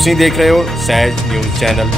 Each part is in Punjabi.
ਤੁਸੀਂ ਦੇਖ ਰਹੇ ਹੋ ਸਹਿਜ ਨਿਊਜ਼ ਚੈਨਲ।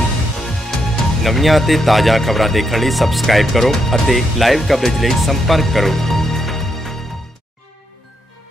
ਨਵੀਆਂ ਅਤੇ ਤਾਜ਼ਾ ਖਬਰਾਂ ਦੇਖਣ ਲਈ ਸਬਸਕ੍ਰਾਈਬ ਕਰੋ ਅਤੇ ਲਾਈਵ ਕਵਰੇਜ ਲਈ ਸੰਪਰਕ ਕਰੋ।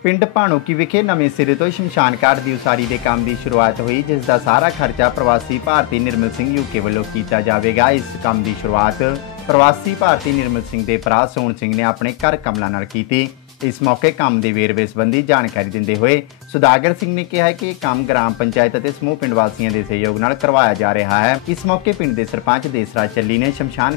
ਪਿੰਡ ਭਾਣੋਕੀ ਵਿਖੇ ਨਵੇਂ ਸਿਰੇ ਤੋਂ ਸ਼ਮਸ਼ਾਨ ਘਾਟ ਦੀ ਉਸਾਰੀ ਦੇ ਕੰਮ ਦੀ ਸ਼ੁਰੂਆਤ ਹੋਈ, ਜਿਸ ਦਾ ਸਾਰਾ ਖਰਚਾ ਪ੍ਰਵਾਸੀ ਭਾਰਤੀ ਨਿਰਮਲ ਸਿੰਘ ਯੂਕੇ ਵੱਲੋਂ ਕੀਤਾ ਜਾਵੇਗਾ। ਇਸ ਕੰਮ ਦੀ ਸ਼ੁਰੂਆਤ ਪ੍ਰਵਾਸੀ ਭਾਰਤੀ ਨਿਰਮਲ ਸਿੰਘ ਦੇ ਭਰਾ ਸੋਹਣ ਸਿੰਘ ਨੇ ਆਪਣੇ ਘਰ ਕਮਲਾ ਨਾਲ ਕੀਤੀ। ਇਸ ਮੌਕੇ ਕੰਮ ਦੇ ਵੇਰਵੇ ਸੰਬੰਧੀ ਜਾਣਕਾਰੀ ਦਿੰਦੇ ਹੋਏ ਸੁਦਾਗਰ ਸਿੰਘ ਨੇ ਕਿਹਾ ਕਿ ਇਹ ਕੰਮ ਗ੍ਰਾਮ ਪੰਚਾਇਤ ਅਤੇ ਸਮੂਹ ਪਿੰਡ ਵਾਸੀਆਂ ਦੇ ਸਹਿਯੋਗ ਨਾਲ ਕਰਵਾਇਆ ਜਾ ਰਿਹਾ ਹੈ। ਇਸ ਮੌਕੇ ਪਿੰਡ ਦੇ ਸਰਪੰਚ ਦੇਸਰਾਜ ਚੱਲੀ ਨੇ ਸ਼ਮਸ਼ਾਨ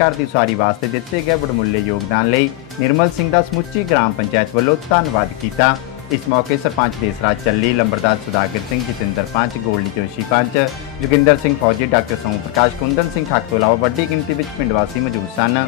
ਘਾਟ ਦੀ ਉਸਾਰੀ ਵਾਸਤੇ ਦਿੱਤੇ ਗਏ ਵਡਮੁੱਲੇ ਯੋਗਦਾਨ ਲਈ ਨਿਰਮਲ ਸਿੰਘ ਦਾ ਸਮੁੱਚੀ ਗ੍ਰਾਮ ਪੰਚਾਇਤ ਵੱਲੋਂ ਧੰਨਵਾਦ ਕੀਤਾ। ਇਸ ਮੌਕੇ ਸਰਪੰਚ ਦੇਸਰਾਜ ਚੱਲੀ ਲੰਬਰਦਾਰ ਸੁਦਾਗਰ ਸਿੰਘ, ਜਤਿੰਦਰ ਪੰਚ, ਗੋਲਡੀ ਜੋਸ਼ੀ ਪੰਚ, ਜੋਗਿੰਦਰ ਸਿੰਘ ਫੌਜੀ, ਡਾਕਟਰ ਸੋਮ ਪ੍ਰਕਾਸ਼, ਕੁੰਦਨ ਸਿੰਘ ਠੱਗ ਤੋਂ ਇਲਾਵਾ ਵੱਡੀ ਗਿਣਤੀ ਵਿੱਚ ਪਿੰਡ ਵਾਸੀ ਮੌਜੂਦ ਸਨ।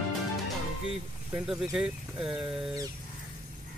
ਪਿੰਡ ਵਿਖੇ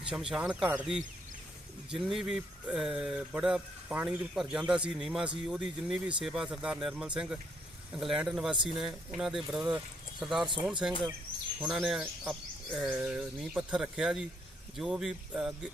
ਸ਼ਮਸ਼ਾਨ ਘਾਟ ਦੀ ਜਿੰਨੀ ਵੀ ਬੜਾ ਪਾਣੀ ਦੇ ਭਰ ਜਾਂਦਾ ਸੀ ਨੀਮਾ ਸੀ ਉਹਦੀ ਜਿੰਨੀ ਵੀ ਸੇਵਾ ਸਰਦਾਰ ਨਿਰਮਲ ਸਿੰਘ ਇੰਗਲੈਂਡ ਨਿਵਾਸੀ ਨੇ ਉਹਨਾਂ ਦੇ ਬ੍ਰਦਰ ਸਰਦਾਰ ਸੋਹਣ ਸਿੰਘ ਉਹਨਾਂ ਨੇ ਆਪ- ਨੀਂਹ ਪੱਥਰ ਰੱਖਿਆ ਜੀ ਜੋ ਵੀ ਅੱਗੇ,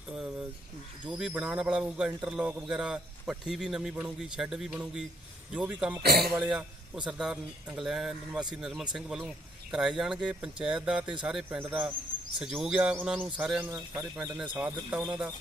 ਜੋ ਵੀ ਬਣਾਉਣ ਵਾਲਾ ਹੋਊਗਾ ਇੰਟਰਲੌਕ ਵਗੈਰਾ ਭੱਠੀ ਵੀ ਨਵੀਂ ਬਣੂਗੀ ਸ਼ੈੱਡ ਵੀ ਬਣੂਗੀ ਜੋ ਵੀ ਕੰਮ ਕਰਾਉਣ ਵਾਲੇ ਆ ਉਹ ਸਰਦਾਰ ਇੰਗਲੈਂਡ ਨਿਵਾਸੀ ਨਿਰਮਲ ਸਿੰਘ ਵੱਲੋਂ ਕਰਾਏ ਜਾਣਗੇ ਪੰਚਾਇਤ ਦਾ ਤੇ ਸਾਰੇ ਪਿੰਡ ਦਾ। ਸਹਿਯੋਗ ਆ ਉਹਨਾਂ ਨੂੰ, ਸਾਰਿਆਂ ਨੇ, ਸਾਰੇ ਪਿੰਡ ਨੇ ਸਾਥ ਦਿੱਤਾ ਉਹਨਾਂ ਦਾ।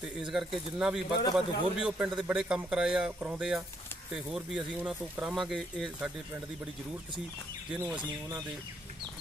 ਤੇ ਇਸ ਕਰਕੇ ਜਿੰਨਾ ਵੀ ਵੱਧ ਤੋਂ ਵੱਧ ਹੋਰ ਵੀ ਉਹ ਪਿੰਡ ਦੇ ਬੜੇ ਕੰਮ ਕਰਾਏ ਆ, ਕਰਾਉਂਦੇ ਆ। ਤੇ ਹੋਰ ਵੀ ਅਸੀਂ ਉਹਨਾਂ ਤੋਂ ਕਰਾਵਾਂਗੇ। ਇਹ ਸਾਡੇ ਪਿੰਡ ਦੀ ਬੜੀ ਜ਼ਰੂਰਤ ਸੀ, ਜਿਹਨੂੰ ਅਸੀਂ ਉਹਨਾਂ ਦੇ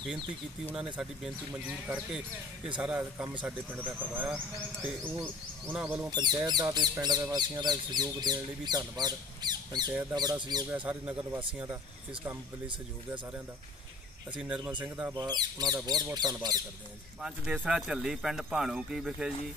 ਬੇਨਤੀ ਕੀਤੀ, ਉਹਨਾਂ ਨੇ ਸਾਡੀ ਬੇਨਤੀ ਮਨਜ਼ੂਰ ਕਰਕੇ ਇਹ ਸਾਰਾ ਕੰਮ ਸਾਡੇ ਪਿੰਡ ਦਾ ਕਰਵਾਇਆ। ਤੇ ਉਹ, ਉਹਨਾਂ ਵੱਲੋਂ ਪੰਚਾਇਤ ਦਾ ਤੇ ਪਿੰਡ ਦੇ ਵਾਸੀਆਂ ਦਾ ਸਹਿਯੋਗ ਦੇਣ ਲਈ ਵੀ ਧੰਨਵਾਦ। ਪੰਚਾਇਤ ਦਾ ਬੜਾ ਸਹਿਯੋਗ ਹੈ ਸਾਰੇ ਨਗਰ ਵਾਸੀਆਂ ਦਾ ਇਸ ਕੰਮ ਲਈ ਸਹਿਯੋਗ ਹੈ ਸਾਰਿਆਂ ਦਾ। ਅਸੀਂ ਨਿਰਮਲ ਸਿੰਘ ਦਾ ਉਹਨਾਂ ਦਾ ਬਹੁਤ ਬਹੁਤ ਧੰਨਵਾਦ ਕਰਦੇ ਹਾਂ ਜੀ। ਪੰਜ ਦੇਸਰਾ ਝੱਲੀ ਪਿੰਡ ਭਾਣੂਕੀ ਵਿਖੇ ਜੀ।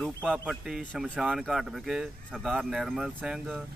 ਰੂਪਾ ਪੱਟੀ ਸ਼ਮਸ਼ਾਨ ਘਾਟ ਵਿਖੇ ਸਰਦਾਰ ਨਿਰਮਲ ਸਿੰਘ,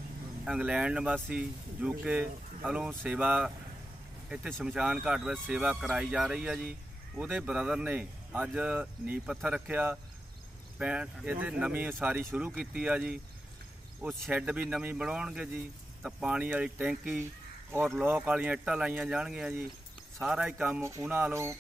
ਇੰਗਲੈਂਡ ਨਿਵਾਸੀ ਯੂਕੇ ਵੱਲੋਂ ਸੇਵਾ, ਇੱਥੇ ਸ਼ਮਸ਼ਾਨ ਘਾਟ ਵਿੱਚ ਸੇਵਾ ਕਰਾਈ ਜਾ ਰਹੀ ਹੈ ਜੀ। ਉਹਦੇ ਬ੍ਰਦਰ ਨੇ ਅੱਜ ਨੀਂਹ ਪੱਥਰ ਰੱਖਿਆ। ਪੈ- ਇਹਦੇ ਨਵੀਂ ਉਸਾਰੀ ਸ਼ੁਰੂ ਕੀਤੀ ਆ ਜੀ। ਉਹ ਸ਼ੈੱਡ ਵੀ ਨਵੀਂ ਬਣਾਉਣਗੇ ਜੀ। ਤਾਂ ਪਾਣੀ ਵਾਲੀ ਟੈਂਕੀ ਔਰ ਲੋਕ ਵਾਲੀਆਂ ਇੱਟਾਂ ਲਾਈਆਂ ਜਾਣਗੀਆਂ ਜੀ। ਸਾਰਾ ਹੀ ਕੰਮ ਉਹਨਾਂ ਵੱਲੋਂ,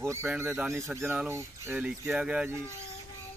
ਹੋਰ ਪਿੰਡ ਦੇ ਦਾਨੀ ਸੱਜਣਾਂ ਵੱਲੋਂ ਇਹ ਲਿਖਿਆ ਗਿਆ ਜੀ।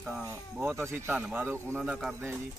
ਤਾਂ ਬਹੁਤ ਅਸੀਂ ਧੰਨਵਾਦ ਉਹਨਾਂ ਦਾ ਕਰਦੇ ਹਾਂ ਜੀ।